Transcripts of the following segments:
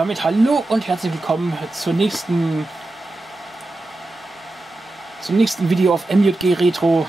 Damit hallo und herzlich willkommen zur nächsten zum nächsten Video auf MJG Retro.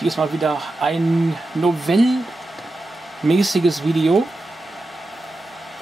Diesmal wieder ein Novell-mäßiges Video.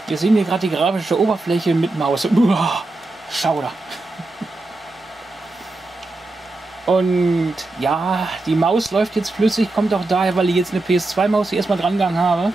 Wir sehen hier gerade die grafische Oberfläche mit Maus. Uah, Schauder. Und ja, die Maus läuft jetzt flüssig, kommt auch daher, weil ich jetzt eine PS2-Maus erstmal dran gegangen habe.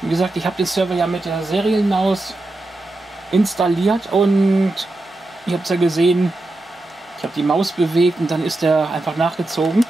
Wie gesagt, ich habe den Server ja mit der Serienmaus installiert und ihr habt ja gesehen, ich habe die Maus bewegt und dann ist der einfach nachgezogen.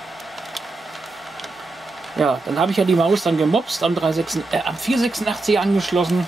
Ja, dann habe ich ja die Maus dann gemobst am, 36, äh, am 486 angeschlossen.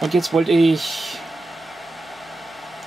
Und jetzt wollte ich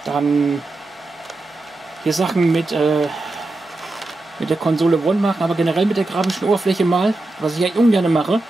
dann hier Sachen mit, äh, mit der Konsole One machen, aber generell mit der grafischen Oberfläche mal, was ich ja ungern mache.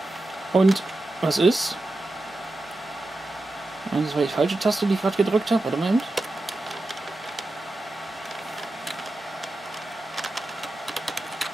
Und was ist? Das war die falsche Taste, die ich gerade gedrückt habe. Warte mal.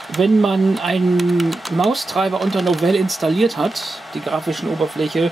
Wenn man einen Maustreiber unter Novell installiert hat, die grafischen Oberfläche,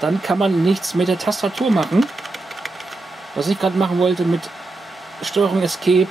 dann kann man nichts mit der Tastatur machen. Was ich gerade machen wollte mit Steuerung Escape,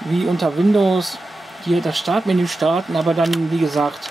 wie unter Windows, hier das Startmenü starten, aber dann, wie gesagt,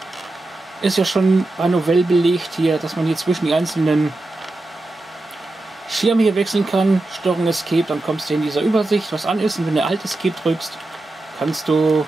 ist ja schon bei Novell belegt hier, dass man hier zwischen die einzelnen Schirm hier wechseln kann, Steuerung Escape, dann kommst du in dieser Übersicht, was an ist. Und wenn du Alt Escape drückst, kannst du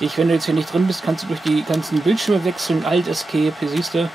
dich, wenn du jetzt hier nicht drin bist, kannst du durch die ganzen Bildschirme wechseln. Alt Escape, hier siehst du.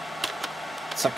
Zack.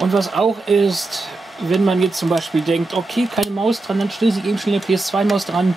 Und was auch ist, wenn man jetzt zum Beispiel denkt, okay, keine Maus dran, dann schließe ich eben schnell eine PS2-Maus dran.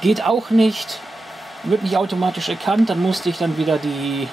Geht auch nicht. Wird nicht automatisch erkannt, dann musste ich dann wieder die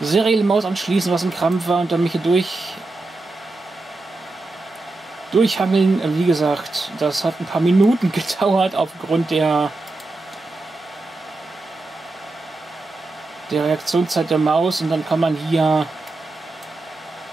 serielle anschließen, was ein Krampf war, und dann mich hier durch durchhangeln. Wie gesagt, das hat ein paar Minuten gedauert aufgrund der der Reaktionszeit der Maus und dann kann man hier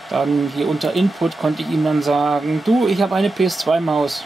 dann hier unter Input konnte ich ihm dann sagen, du, ich habe eine PS2 Maus.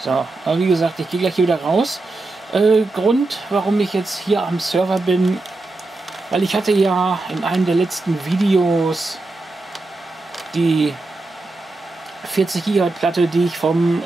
So, aber wie gesagt, ich gehe gleich hier wieder raus. Äh, Grund, warum ich jetzt hier am Server bin, weil ich hatte ja in einem der letzten Videos die 40 GB Platte, die ich vom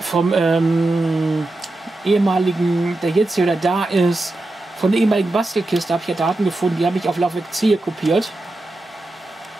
vom ähm, ehemaligen, der jetzt hier wieder da ist, von der ehemaligen Bastelkiste habe ich ja Daten gefunden, die habe ich auf Laufwerk C kopiert.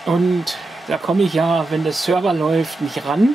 Und da komme ich ja, wenn der Server läuft, nicht ran.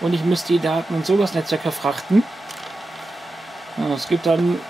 Und ich müsste die Daten und sowas Netzwerk verfrachten. Ja, es gibt dann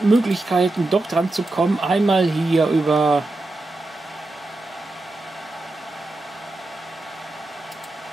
Möglichkeiten, doch dran zu kommen. Einmal hier über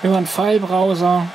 über einen File-Browser.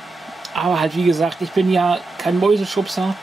Aber halt, wie gesagt, ich bin ja kein Mäuseschubser,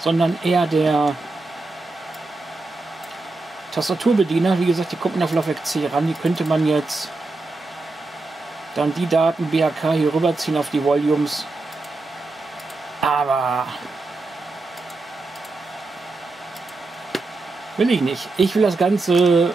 sondern eher der Tastaturbediener. Wie gesagt, die kommen auf Laufwerk C ran. Die könnte man jetzt dann die Daten BHK hier rüberziehen auf die Volumes. Aber Will ich nicht. Ich will das Ganze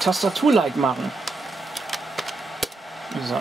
Tastatur-like machen. So.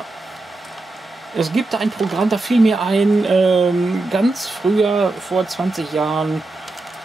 Es gibt ein Programm, da fiel mir ein, ähm, ganz früher, vor 20 Jahren,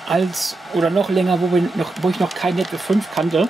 als, oder noch länger, wo, noch, wo ich noch kein Network 5 kannte.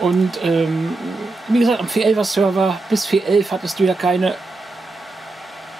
Und ähm, wie gesagt, am 411er Server bis 411 hattest du ja keine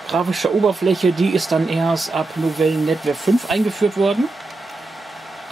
grafische Oberfläche. Die ist dann erst ab Novellen Network 5 eingeführt worden.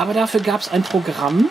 Aber dafür gab es ein Programm.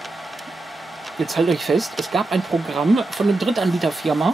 Jetzt haltet euch fest, es gab ein Programm von einer Drittanbieterfirma.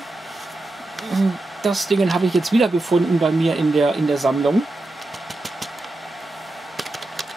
Das Ding habe ich jetzt wiedergefunden bei mir in der, in der Sammlung.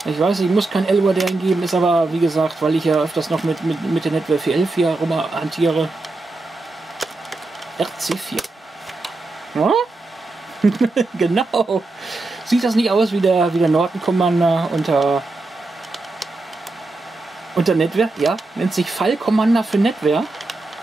Ich weiß, ich muss kein LWD eingeben, ist aber, wie gesagt, weil ich ja öfters noch mit, mit, mit der Netware 411 hier rumhantiere. RC4. Ja? genau. Sieht das nicht aus wie der, wie der Norton Commander unter unter Netware, ja, nennt sich File Commander für Netware.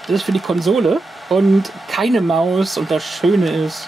Das ist für die Konsole und keine Maus und das Schöne ist,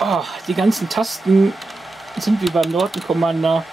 oh, die ganzen Tasten sind wie beim Norton Commander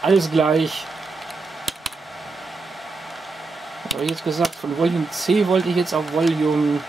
alles gleich. Was habe ich jetzt gesagt? Von Volume C wollte ich jetzt auf Volume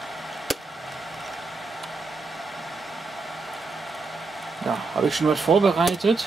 Ja, habe ich schon was vorbereitet.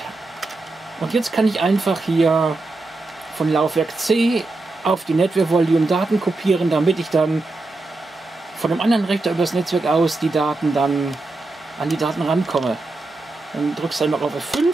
Und jetzt kann ich einfach hier von Laufwerk C auf die Network Volume Daten kopieren, damit ich dann von dem anderen Rechner übers Netzwerk aus die Daten dann an die Daten rankomme. Dann drückst du einfach auf F5,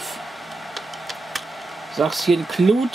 sagst hier Include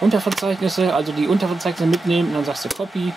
Unterverzeichnisse, also die Unterverzeichnisse mitnehmen, dann sagst du Copy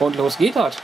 und los geht das.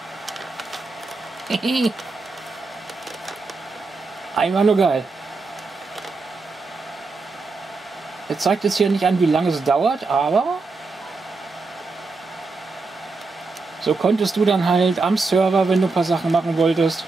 Einmal nur geil. Jetzt zeigt es hier nicht an, wie lange es dauert, aber so konntest du dann halt am Server, wenn du ein paar Sachen machen wolltest,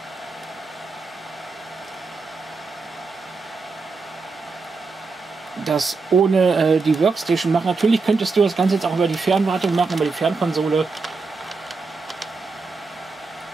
das ohne äh, die Workstation machen. Natürlich könntest du das Ganze jetzt auch über die Fernwartung machen, über die Fernkonsole.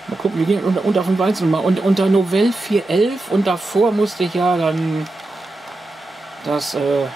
Mal gucken, wir gehen unter, unter von Weizen mal. Und unter Novell 411 und davor musste ich ja dann das äh,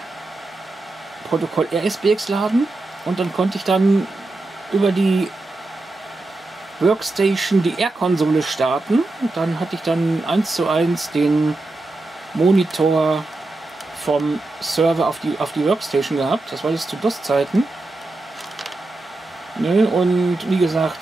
Protokoll RSBX laden und dann konnte ich dann über die Workstation die R-Konsole starten und dann hatte ich dann eins zu eins den Monitor vom Server auf die, auf die Workstation gehabt. Das war jetzt zu DOS-Zeiten. Ne? Und wie gesagt,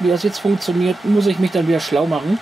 wie das jetzt funktioniert, muss ich mich dann wieder schlau machen.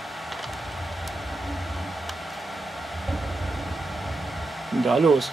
Und da los.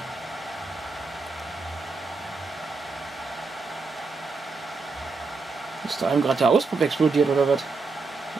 Ist da einem gerade der Auspuff explodiert oder was?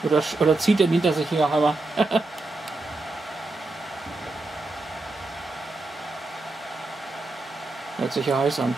Oder, oder zieht er hinter sich hier Hammer? Hört sich ja heiß an.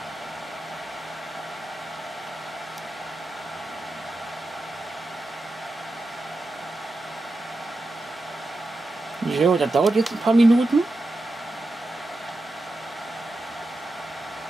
Jo, das dauert jetzt ein paar Minuten.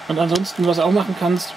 Und ansonsten, was du auch machen kannst,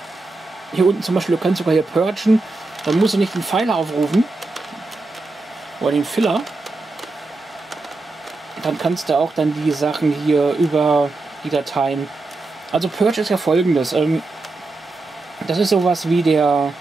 hier unten zum Beispiel, du kannst sogar hier purgen, dann musst du nicht den Pfeiler aufrufen. Oder den Filler. Dann kannst du auch dann die Sachen hier über die Dateien also Purge ist ja folgendes. Ähm, das ist sowas wie der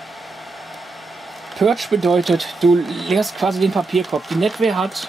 Purge bedeutet, du leerst quasi den Papierkorb. Die Netware hat,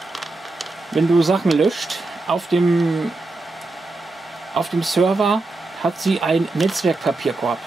wenn du Sachen löscht, auf dem, auf dem Server hat sie ein Netzwerkpapierkorb.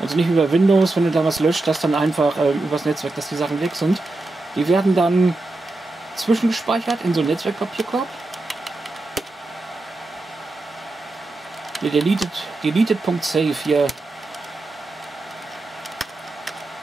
Also nicht über Windows, wenn du da was löscht, dass dann einfach äh, übers Netzwerk, dass die Sachen weg sind. Die werden dann zwischengespeichert in so einen Netzwerkpapierkorb. Hier deleted, deleted.save hier.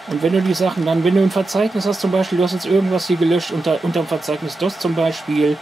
Und wenn du die Sachen dann, wenn du ein Verzeichnis hast, zum Beispiel, du hast jetzt irgendwas hier gelöscht unter, dem Verzeichnis DOS zum Beispiel,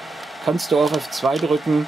kannst du auf F2 drücken.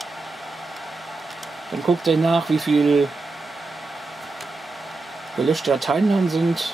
Dann guckt er nach, wie viel gelöschte Dateien dann sind.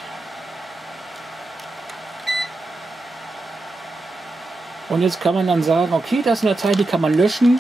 Und jetzt kann man dann sagen, okay, das ist eine Datei, die kann man löschen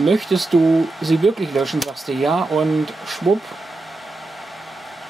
möchtest du sie wirklich löschen, sagst du ja und schwupp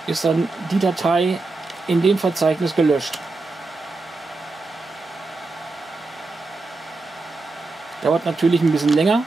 ist dann die Datei in dem Verzeichnis gelöscht. Dauert natürlich ein bisschen länger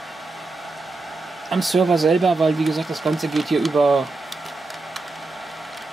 am Server selber, weil wie gesagt das Ganze geht hier über...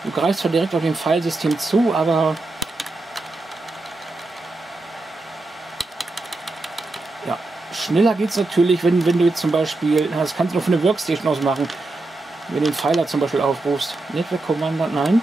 Du greifst zwar direkt auf dem Filesystem zu, aber Schneller geht es natürlich, wenn, wenn du jetzt zum Beispiel, das kannst du nur von der Workstation aus machen, wenn du den Pfeiler zum Beispiel aufrufst. Network Commander, nein.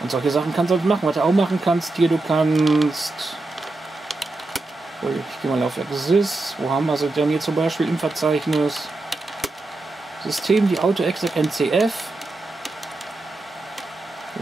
Und solche Sachen kannst du halt machen. Was du auch machen kannst, hier, du kannst. Ich gehe mal auf Sys. Wo haben wir sie denn hier zum Beispiel im Verzeichnis? System, die Auto Exec NCF.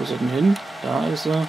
Wo ist sie denn hin? Da ist sie.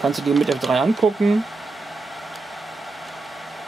Kannst du dir mit F3 angucken.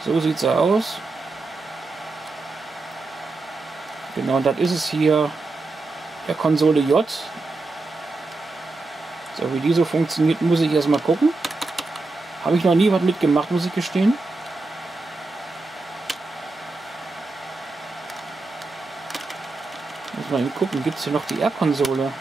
So sieht sie aus. Genau, und das ist es hier der Konsole J. So, wie die so funktioniert, muss ich erstmal gucken. Habe ich noch nie was mitgemacht, muss ich gestehen. Muss mal gucken, gibt es hier noch die R-Konsole?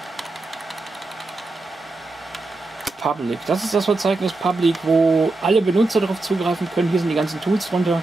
Public. Das ist das Verzeichnis Public, wo alle Benutzer darauf zugreifen können. Hier sind die ganzen Tools drunter.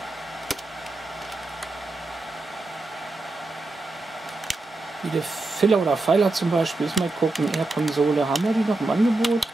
Wie der Filler oder Pfeiler zum Beispiel. Ist mal gucken. R-Konsole. Haben wir die noch im Angebot?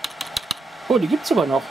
Oh, die gibt es sogar noch.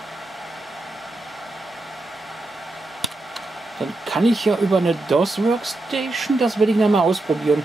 Dann kann ich ja über eine DOS Workstation, das werde ich dann mal ausprobieren.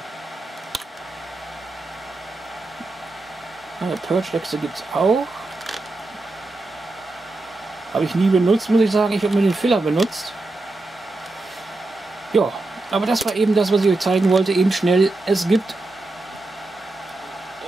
Ah, Purge-Wechsel gibt es auch. Habe ich nie benutzt, muss ich sagen. Ich habe mir den Filler benutzt. Ja, aber das war eben das, was ich euch zeigen wollte, eben schnell. Es gibt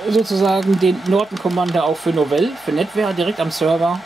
sozusagen den Norton Commander auch für Novell, für NetWare direkt am Server.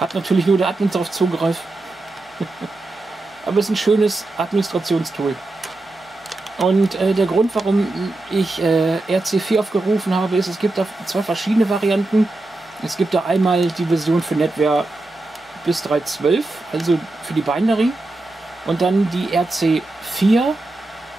Hat natürlich nur der Admin darauf Zugriff. aber es ist ein schönes Administrationstool. Und äh, der Grund, warum ich äh, RC4 aufgerufen habe, ist, es gibt da zwei verschiedene Varianten. Es gibt da einmal die Version für NetWare bis 3.12, also für die Binary. Und dann die RC4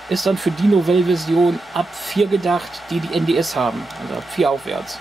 ist dann für die Novell-Version ab 4 gedacht, die die NDS haben. Also ab 4 aufwärts.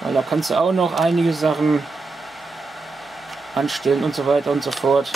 Weil da kannst du auch noch einige Sachen anstellen und so weiter und so fort.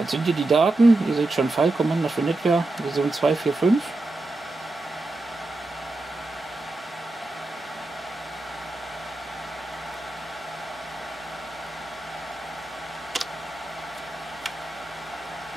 Das sind hier die Daten. Ihr seht schon File Commander für Netware Version 245.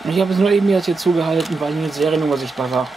Ich habe es nur eben jetzt hier zugehalten, weil eine Seriennummer sichtbar war.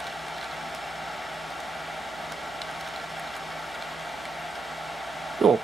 Jo,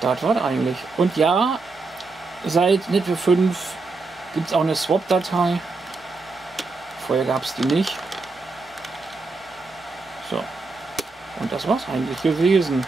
das war eigentlich. Und ja, seit Netware 5 Gibt es auch eine Swap-Datei? Vorher gab es die nicht. So. Und das war's eigentlich gewesen.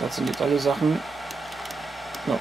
Das sind jetzt alle Sachen. No.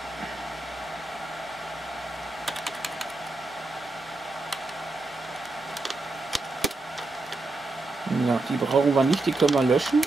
Ja, die brauchen wir nicht, die können wir löschen.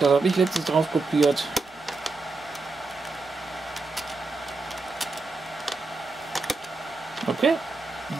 Da habe ich letztens drauf kopiert. Okay,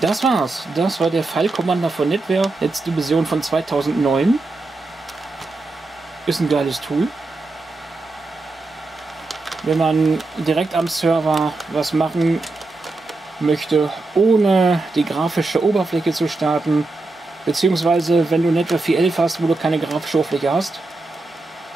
das war's. Das war der File Commander von NetWare. Letzte Version von 2009. Ist ein geiles Tool. Wenn man direkt am Server was machen möchte, ohne die grafische Oberfläche zu starten, beziehungsweise wenn du NetWare 4.11 hast, wo du keine grafische Oberfläche hast,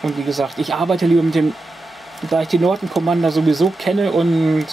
und wie gesagt, ich arbeite lieber mit dem, da ich die Norton Commander sowieso kenne und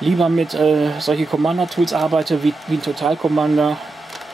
lieber mit äh, solche Commander-Tools arbeite, wie, wie ein Total Commander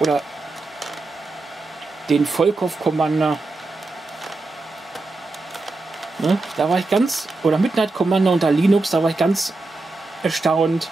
oder den Volkov Commander. Ne? Da war ich ganz, oder Midnight Commander unter Linux, da war ich ganz erstaunt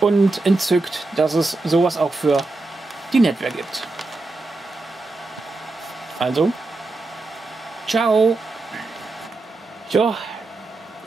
und entzückt, dass es sowas auch für die Netware gibt. Also, Ciao. Ja,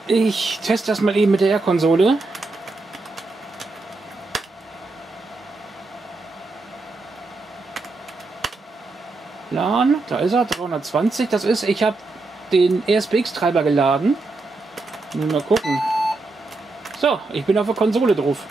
ich teste das mal eben mit der R-Konsole. LAN, da ist er, 320. Das ist, ich habe den ESPX-Treiber geladen. Mal gucken. So, ich bin auf der Konsole drauf.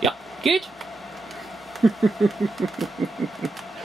Ja, geht.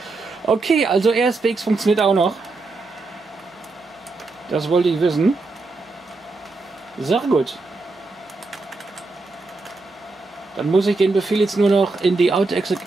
Okay, also RSPX funktioniert auch noch. Das wollte ich wissen. Sehr gut. Dann muss ich den Befehl jetzt nur noch in die AutoExec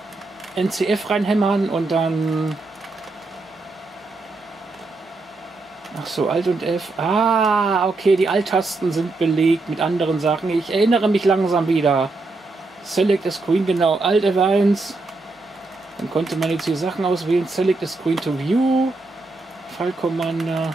NCF reinhämmern und dann... Ach so, Alt und F. Ah, okay, die Alt-Tasten sind belegt mit anderen Sachen. Ich erinnere mich langsam wieder. Select a Screen, genau. Alt F1. Dann konnte man jetzt hier Sachen auswählen. Select the Screen to View. File Commander.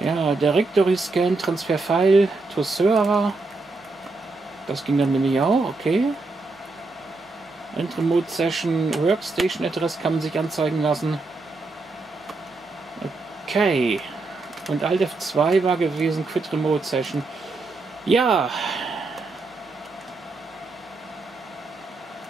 Ja, Directory Scan, Transfer File to Server. Das ging dann nämlich auch, okay. End Remote Session, Workstation Address kann man sich anzeigen lassen. Okay. Und Alt F2 war gewesen, Quit Remote Session. Ja,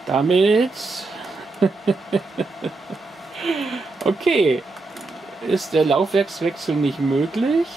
Damit... okay. Ist der Laufwerkswechsel nicht möglich?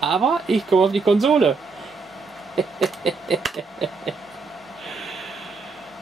Aber ich komme auf die Konsole.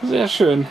Sehr schön.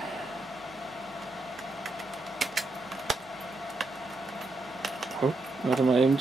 Oh, warte mal eben.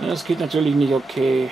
Das geht natürlich nicht okay.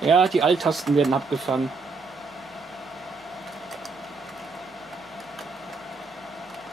Ja, die Alt-Tasten werden abgefangen.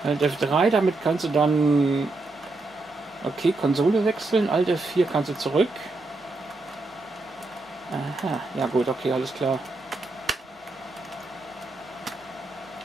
Alt F3, damit kannst du dann... Okay, Konsole wechseln. Alt F4 kannst du zurück. Aha, ja gut, okay, alles klar.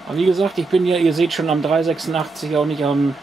Aber wie gesagt, ich bin ja, ihr seht schon am 386 auch nicht am...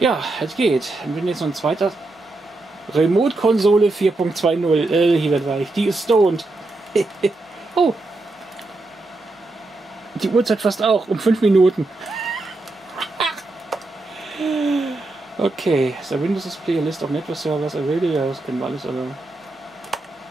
Ja, es geht. Ich bin jetzt noch ein zweiter... Remote-Konsole 4.20. Äh, hier wird weich. Die ist stoned. oh, die Uhrzeit fast auch, um 5 Minuten. okay, the Windows Display List of Network Servers available. Ja, das kennen wir alles, aber.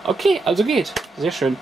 Okay, also geht. Sehr schön.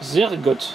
Sehr gut.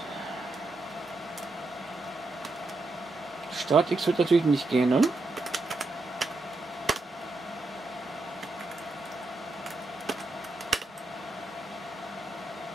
Start X wird natürlich nicht gehen, ne?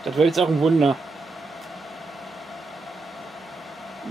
Das wäre jetzt auch ein Wunder.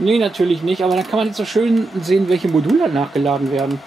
Nee, natürlich nicht, aber da kann man jetzt so schön sehen, welche Module nachgeladen werden.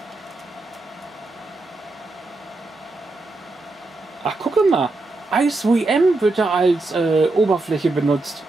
Ach, gucke mal. IceVM wird da als äh, Oberfläche benutzt.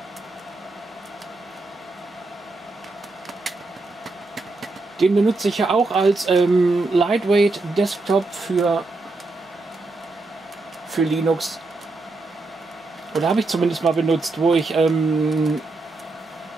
Den benutze ich ja auch als ähm, Lightweight Desktop für, für Linux. Oder habe ich zumindest mal benutzt, wo ich ähm,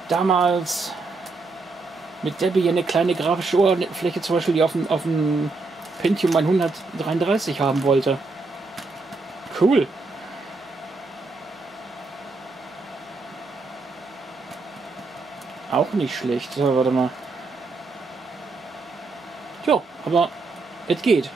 damals mit Debbie eine kleine grafische Oberfläche zum Beispiel, die auf dem, auf dem Pentium 133 haben wollte. Cool. Auch nicht schlecht. So, warte mal. Aber es geht.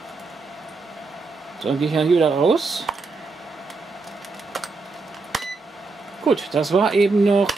So, dann gehe ich ja hier wieder raus. Gut, das war eben noch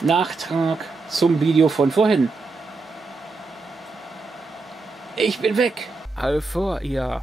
Nachtrag zum Video von vorhin. Ich bin weg. Bevor ihr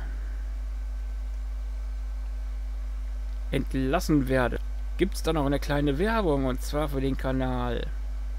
entlassen werdet, gibt es da noch eine kleine Werbung und zwar für den Kanal.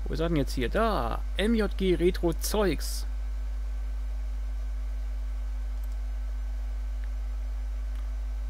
Wo ist er denn jetzt hier? Da, MJG Retro Zeugs.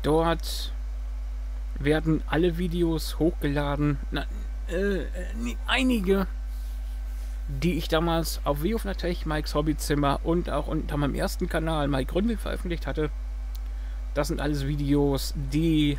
Dort werden alle Videos hochgeladen. Na, äh, einige, die ich damals auf Tech, Mikes Hobbyzimmer und auch unter meinem ersten Kanal, Mike Gründel, veröffentlicht hatte. Das sind alles Videos, die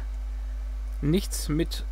nichts mit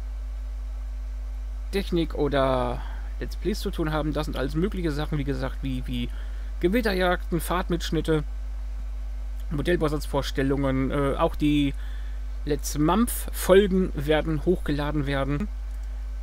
Technik oder Let's Plays zu tun haben. Das sind alles mögliche Sachen, wie gesagt, wie, wie Gewitterjagden, Fahrtmitschnitte, Modellbausatzvorstellungen, äh, auch die Let's Month Folgen werden hochgeladen werden.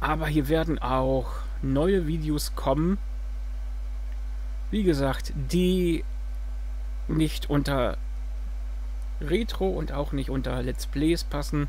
Aber hier werden auch neue Videos kommen. Wie gesagt, die nicht unter Retro und auch nicht unter Let's Plays passen.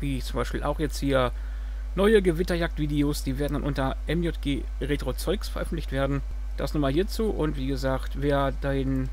Wie zum Beispiel auch jetzt hier neue Gewitterjagd-Videos, die werden dann unter MJG Retro Zeugs veröffentlicht werden. Das nochmal hierzu und wie gesagt, wer den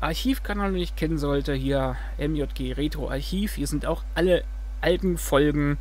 Archivkanal nicht kennen sollte, hier MJG Retro Archiv. Hier sind auch alle alten Folgen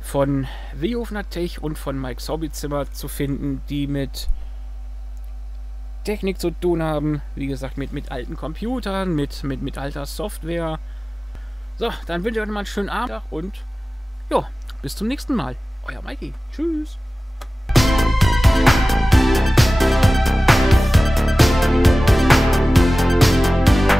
von Weofner Tech und von Mike's Hobbyzimmer zu finden, die mit Technik zu tun haben. Wie gesagt, mit, mit alten Computern, mit, mit, mit alter Software. So, dann wünsche ich euch mal einen schönen Abend und ja, bis zum nächsten Mal. Euer Mikey. Tschüss.